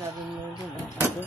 sabi mo dun, ah, ako.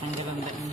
Tanggalan tayo ni.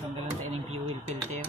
Tanggalan ng fuel filter.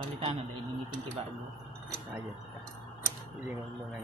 Palitan na dahil ngiting kibago. Ayos ka. Hindi mo mo na.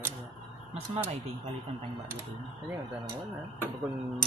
Mas maray din palitan tayong bago. Hindi nga tanong mo na.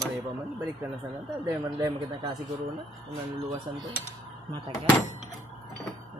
Mali pa man, balik ka na sa nata. Dahil man, dahil makita kasiguro na. Kung nanuluwasan to. Matagas.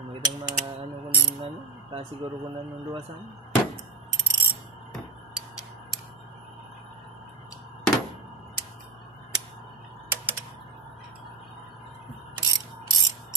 Makita ma, ano kung ano, kasiguro ko na nung luwasan.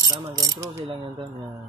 Tama, control silang yan to. Yan.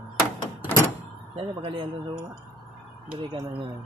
Yan na pagkalian to sa uwa. Bili ka na yan.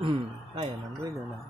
Kaya na, bili na.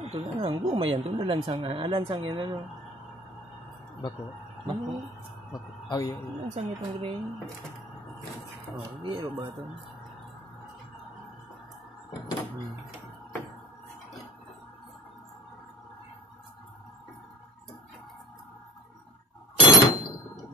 Ito na lang, guma yan. Ito na lansang, ah, lansang yan ano. Bako. Bako? Bako. Oh, yun. Lansang itong grain. Oh, biro ba ito? Hmm.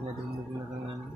Nadumog na kang ano.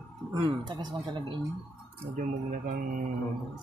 Tagas mong talagain. Nadumog na kang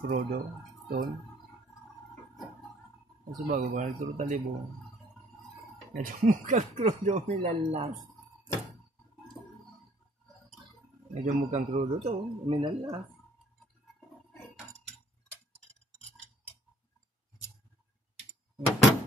Frodo. Ton. Kasi bago ba, nagturo talibo. Nadumog kang Frodo, milalas. Nadumog kang Frodo to, milalas.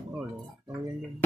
Oh, oh, yan din.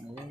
Ayan.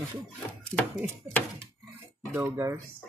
Doggers.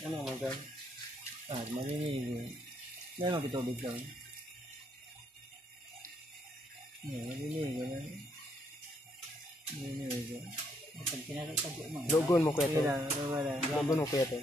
Ano mo ka? Ah, maliligo. Dahil magkitubig lang. Yeah, maliligo na. Maliligo. Pag pinatagyo mo. Logon mo kuya to. Ano ba na? Logon mo kuya to.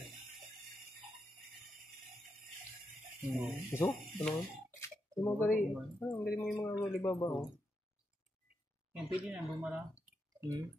Hmm. Ano ko? Yung mga gari. Ano, ang gari mo yung mga alibaba oh. Yan pwede na bumara. Hmm.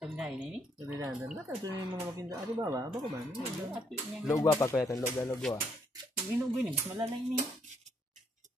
Na ini. Na, dan baka ito yung mga mapinda. Ano ba ba? Baka ba? Ati niya. Logwa pa kuya to. Logwa, logwa. Ginugoy na. Mas malalay ini.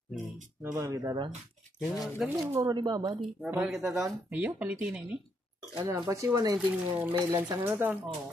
Hmm. Ano ba kita? Yung mga gari yung mga alibaba di. Ano ba kita doon? Ayaw, palitin na ini. Ano, pag si 119 uh, may lansang ano to? Oo.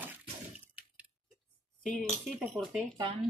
Si, si Tupurte kan.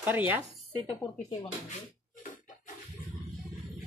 Parehas? Si Tupurte si Wang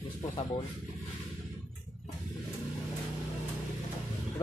Gusto sabon.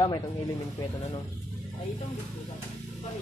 Diba may itong element kuya to na no? Ay, itong gusto ka. Ano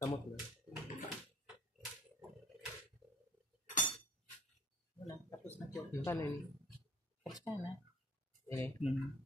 Kamot na. Wala, tapos na joke. Kanin. Tapos ka na. Eh. Hmm.